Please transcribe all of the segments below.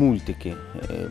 мультики. Е, е,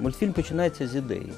мультфільм починається з ідеї.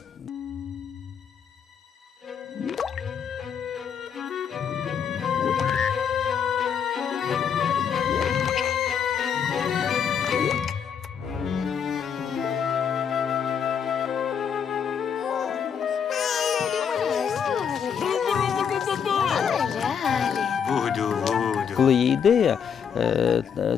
Коли є ідея,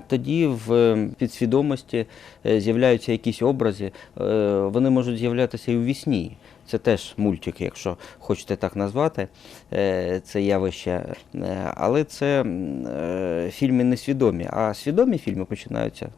тоді в е, підсвідомості е, з'являються якісь образи. Е, Вони можуть з'являтися і у вісні. Це теж мультик, якщо хочете так назвати, е, це явище. Е, Але це е, фільми не свідомі. А свідомі фільми починаються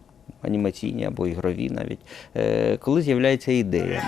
анімаційні або ігрові навіть, е, коли з'являється ідея.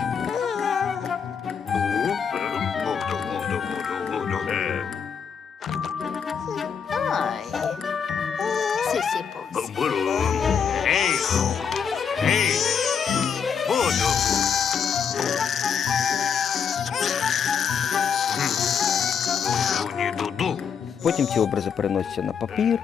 Потім ці образи переносяться на папір,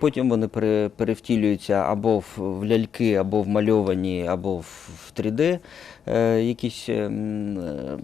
потім вони перевтілюються або в, ляльки, або в мальовані, або в, в 3D е, якісь е, е,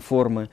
форми.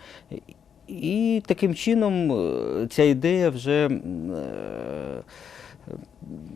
І таким чином е, ця ідея вже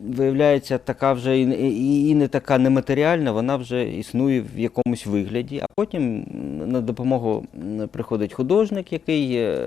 виявляється така вже і, і, не така нематеріальна, вона вже існує в якомусь вигляді. А потім на допомогу приходить художник, який, е,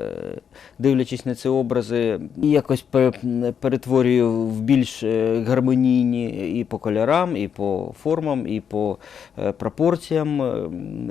дивлячись на ці образи, якось перетворює в більш е, гармонійні і по кольорам, і по формам, і по е, пропорціям.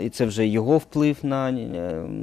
І це вже його вплив на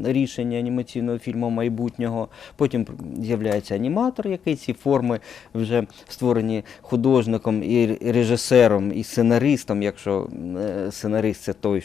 рішення анімаційного фільму майбутнього. Потім з'являється аніматор, який ці форми вже створені художником і режисером, і сценаристом, якщо е, сценарист це той,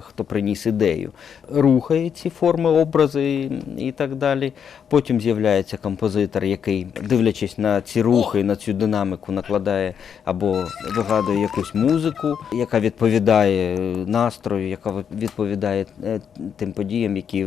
хто приніс ідею, рухає ці форми, образи і- і так далі. Потім з'являється композитор, який, дивлячись на ці рухи, на цю динаміку, накладає або вигадує якусь музику, яка відповідає е, настрою, яка відповідає е, тим подіям, які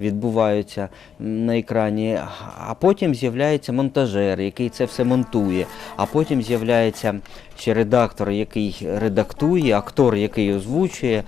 відбуваються на екрані. А потім з'являється монтажер, який це все монтує. А потім з'являється ще редактор, який редактує, актор, який озвучує,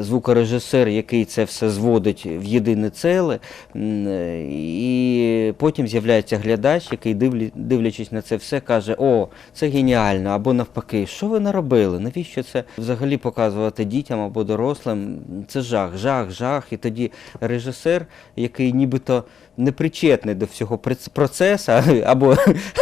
звукорежисер, який це все зводить в єдине ціле. М, е, І потім з'являється глядач, який, дивлячись на це все, каже: О, це геніально! Або навпаки, що ви наробили? Навіщо це взагалі показувати дітям або дорослим? Це жах, жах, жах. І тоді режисер, який нібито не причетний до всього процесу, або,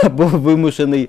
або вимушений.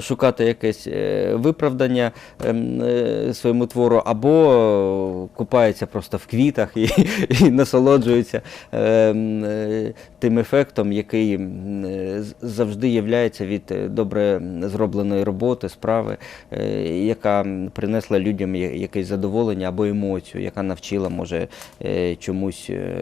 Шукати якесь е, виправдання ем, е, своєму твору, або купається просто в квітах і, і насолоджується ем, е, тим ефектом, який е, завжди являється від е, добре зробленої роботи, справи, е, яка принесла людям якесь задоволення або емоцію, яка навчила, може, е, чомусь е,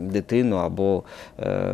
дитину, або е,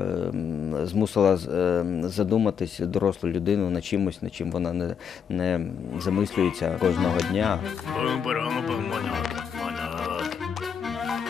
змусила е, задуматись дорослу людину на чимось, на чим вона не не замислюється кожного дня.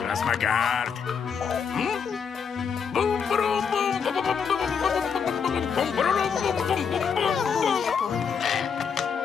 Красмагард.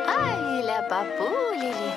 Ай, ля папулили.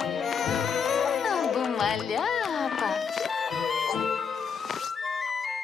Бумаляпа.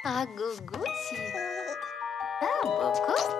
А гугуси. А букуси.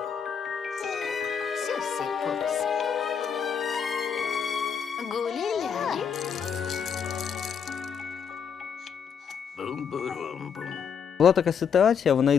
Була така ситуація, вона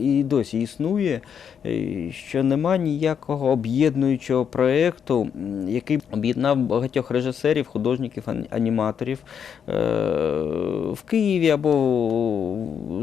і досі існує, е, що нема ніякого об'єднуючого проєкту, який об'єднав багатьох режисерів, художників, аніматорів е, в Києві або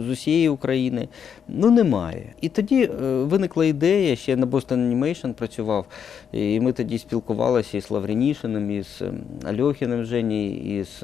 з усієї України. Ну, немає. І тоді е, виникла ідея, ще на Boston Animation працював, і ми тоді спілкувалися із Лаврінішиним, із ем, Альохіним Жені, із.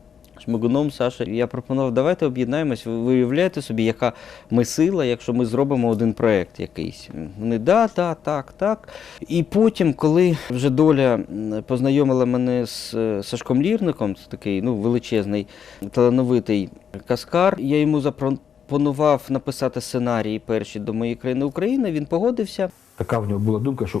Шмигуном Саша, я пропонував, давайте об'єднаємось. Ви уявляєте собі, яка ми сила, якщо ми зробимо один проєкт якийсь. Вони да, да, так, так. І потім, коли вже доля познайомила мене з е, Сашком Лірником, це такий ну, величезний, талановитий каскар, я йому запропонував написати сценарії перші до моєї країни України. Він погодився. така в нього була думка, що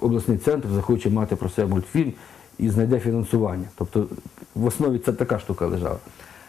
обласний центр захоче мати про себе мультфільм і знайде фінансування. Тобто в основі це така штука лежала.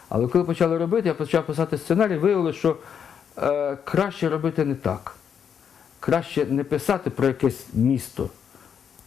Але коли почали робити, я почав писати сценарій, виявилося, що е, краще робити не так. Краще не писати про якесь місто.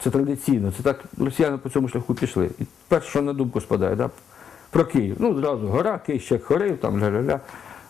Це традиційно, це так росіяни по цьому шляху пішли. І перше, що на думку спадає, да? про Київ. Ну, зразу гора, Київ ще хорив, там ля-ля-ля.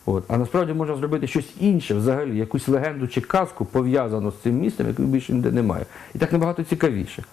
От. А насправді можна зробити щось інше взагалі, якусь легенду чи казку пов'язану з цим містом, якої більше ніде немає. І так набагато цікавіше.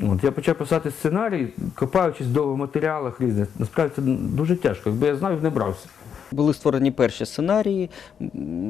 От, я почав писати сценарій, копаючись довго в матеріалах різних. Насправді це дуже тяжко. Якби я знав, не брався. Були створені перші сценарії,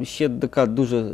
ще така дуже е,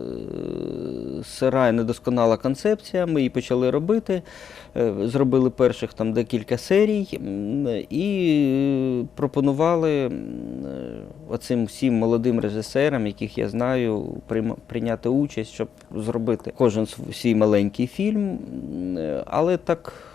сира і недосконала концепція. Ми її почали робити. Е, Зробили перших там декілька серій і пропонували е, оцим всім молодим режисерам, яких я знаю, прийняти участь, щоб зробити кожен свій маленький фільм. Але так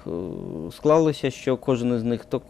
склалося, що кожен із них то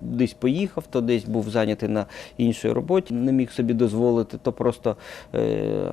десь поїхав, то десь був зайнятий на іншій роботі, не міг собі дозволити, то просто е,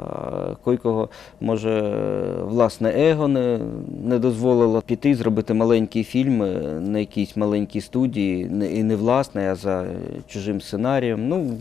койкого, може, е, власне его не, не дозволило піти, зробити маленький фільм е, на якійсь маленькій студії, і не власне, а за е, чужим сценарієм. Ну,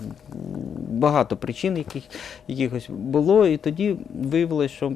багато причин яких, якихось було, і тоді виявилося, що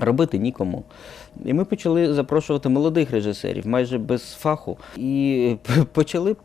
робити нікому. І ми почали запрошувати молодих режисерів, майже без фаху. І почали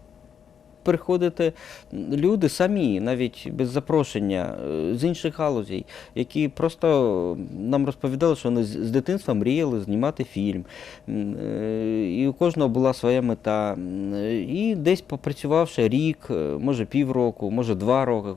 приходити люди самі, навіть без запрошення е, з інших галузей, які просто нам розповідали, що вони з дитинства мріяли знімати фільм. Е, І у кожного була своя мета. Е, І десь попрацювавши рік, може півроку, може два роки,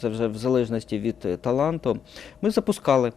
це вже в залежності від таланту, ми запускали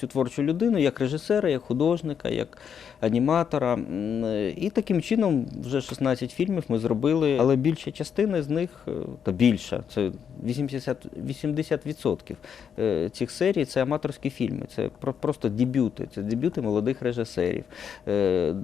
цю творчу людину як режисера, як художника, як аніматора. Е, І таким чином вже 16 фільмів ми зробили, але більша частина з них, е, та більша, це 80%, 80% е, цих серій це аматорські фільми, це просто дебюти, це дебюти молодих режисерів. Е,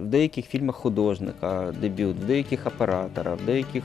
В деяких фільмах художника дебют, в деяких оператора, в деяких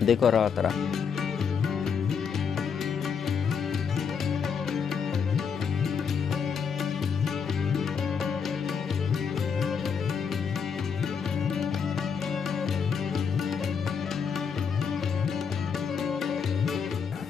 декоратора.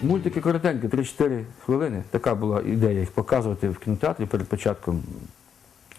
Мультики коротенькі, 3-4 хвилини. Така була ідея їх показувати в кінотеатрі перед початком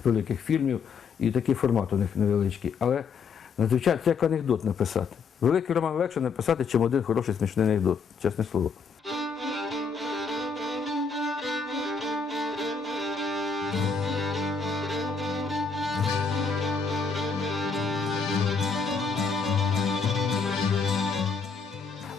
великих фільмів. І такий формат у них невеличкий. Але надзвичайно це як анекдот написати. Великий роман легше написати, чим один хороший смішний анекдот, чесне слово.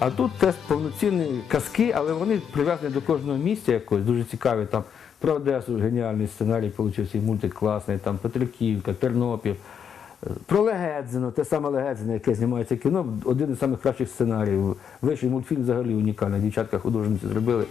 А тут тест повноцінні казки, але вони прив'язані до кожного місця якось, дуже цікаві. Там про Одесу геніальний сценарій вийшов і мультик класний, там Петриківка, Тернопіль. Про Легедзино, те саме Легедзино, яке знімається кіно, один із самих кращих сценаріїв. Вийшов мультфільм взагалі унікальний. Дівчатка художниці зробили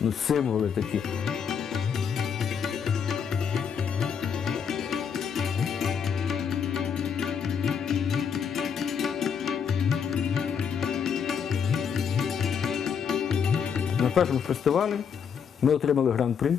ну, символи такі. Першому фестивалі ми отримали гран-при.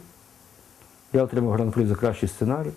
Я отримав гран-при за кращий сценарій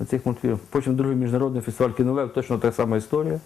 на цих мультфільмах. Потім другий міжнародний фестиваль кінолев, точно та сама історія.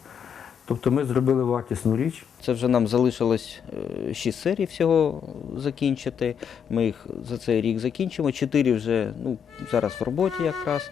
Тобто ми зробили вартісну річ. Це вже нам залишилось е, шість серій всього закінчити. Ми їх за цей рік закінчимо. Чотири вже ну, зараз в роботі якраз.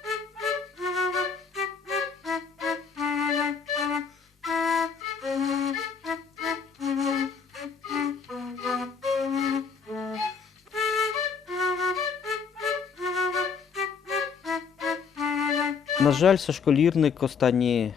На жаль, Сашколірник останні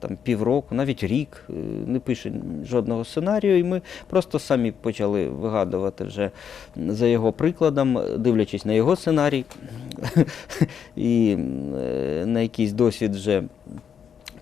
там, півроку, навіть рік е, не пише жодного сценарію, і ми просто самі почали вигадувати вже за його прикладом, дивлячись на його сценарій і е, на якийсь досвід вже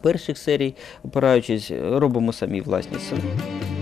перших серій, опираючись, робимо самі власні сценарії.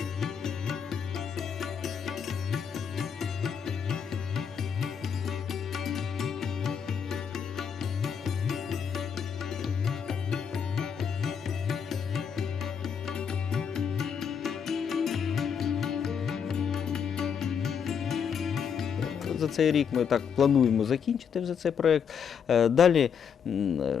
За цей рік. Ми так плануємо закінчити вже цей проєкт. Е, Далі е,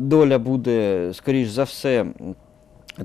доля буде, скоріш за все,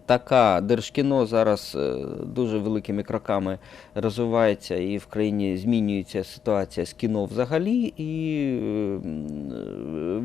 Така Держкіно зараз е, дуже великими кроками розвивається і в країні змінюється ситуація з кіно взагалі, і е,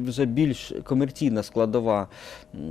вже більш комерційна складова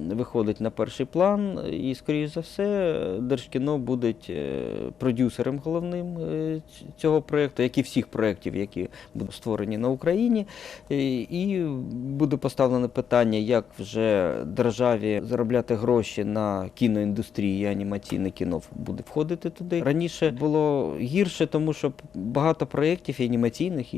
виходить на перший план. І, скоріш за все, Держкіно буде е, продюсером головним е, цього проєкту, як і всіх проєктів, які будуть створені на Україні. І- І буде поставлене питання, як вже державі заробляти гроші на кіноіндустрії, анімаційне кіно буде входити туди. Раніше було гірше, тому що багато проєктів і анімаційних і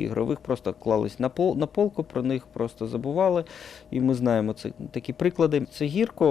ігрових просто клались на пол на полку, про них просто забували. І ми знаємо це такі приклади. Це гірко,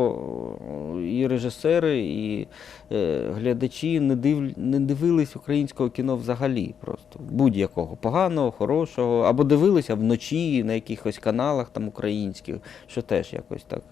і режисери, і е, глядачі не, див, не дивились українського кіно взагалі, просто будь-якого поганого, хорошого, або дивилися вночі на якихось каналах там українських, що теж якось так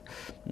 е,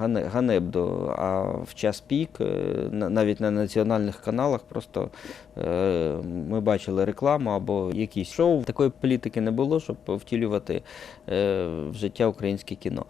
гане- ганебдо. А в час пік, е, навіть на національних каналах, просто е, ми бачили рекламу або якісь шоу. Такої політики не було, щоб втілювати е, в життя українське кіно.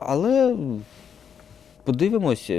Але подивимось,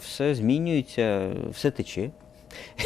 все змінюється, все тече.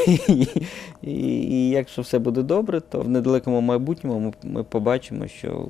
І, і, якщо все буде добре, то в недалекому майбутньому ми, ми побачимо, що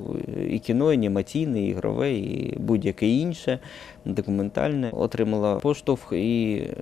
і кіно, і анімаційне, і ігрове, і будь-яке інше документальне отримало поштовх, і е,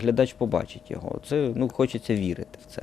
глядач побачить його. Це ну, хочеться вірити в це.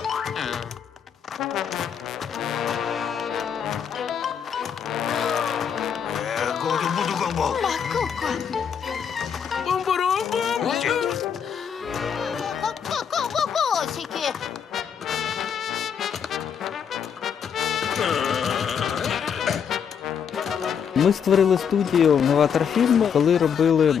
Ми створили студію Новатор Фільм, коли робили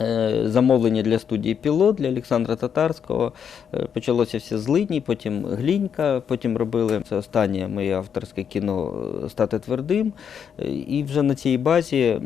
е, замовлення для студії Пілот для Олександра Татарського. Е, Почалося все з Лині, потім Глінька, потім робили це останнє моє авторське кіно Стати твердим. Е, І вже на цій базі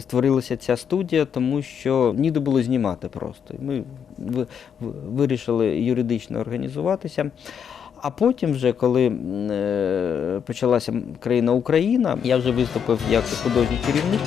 створилася ця студія, тому що ніде було знімати просто. Ми ви- ви- вирішили юридично організуватися. А потім, вже, коли е, почалася країна Україна, я вже виступив як художній керівник.